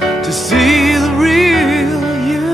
to see the real you.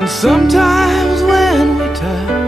And sometimes when we touch,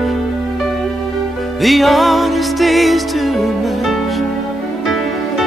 the honesty's too much,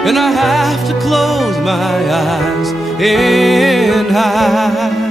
and I have to close my eyes and hide.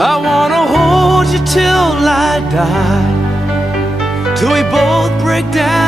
I wanna hold you till I die, till we both break down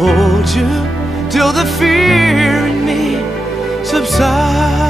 hold you till the fear in me subsides.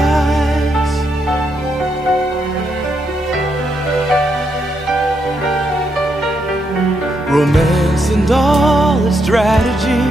Romance and all its strategy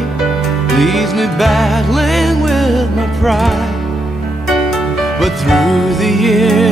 leaves me battling with my pride. But through the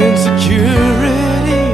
insecurity,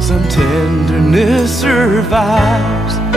some tenderness survives.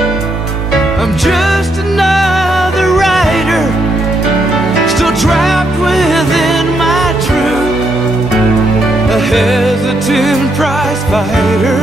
Hesitant prize fighter,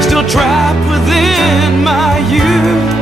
still trapped within my youth.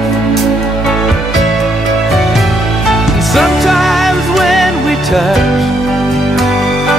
And sometimes when we touch,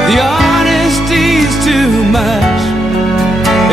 the honesty's too much,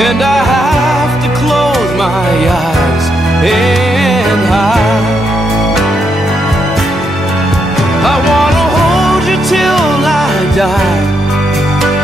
and I have to close my eyes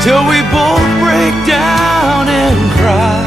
till we both break down and cry.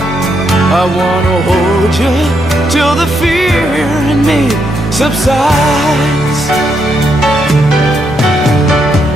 I wanna hold you till the fear in me subsides.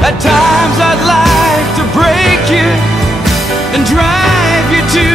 At times I'd like to break you and drive you to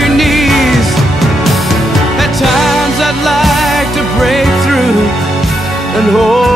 your knees. At times I'd like to break through and hold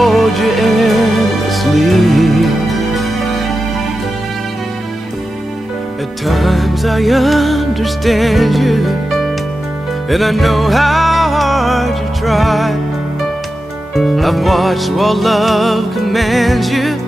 At times I understand you, and I know how hard you try. I've watched while love commands you,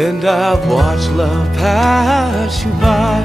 and I've watched love pass you by.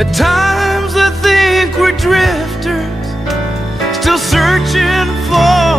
At times I think we're drifters, still searching for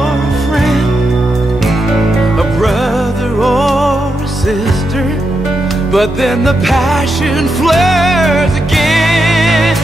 But then the passion flares again.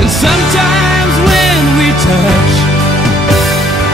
And sometimes when we touch,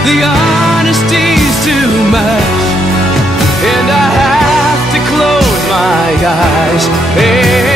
the honesty's too much, and I have to close my eyes.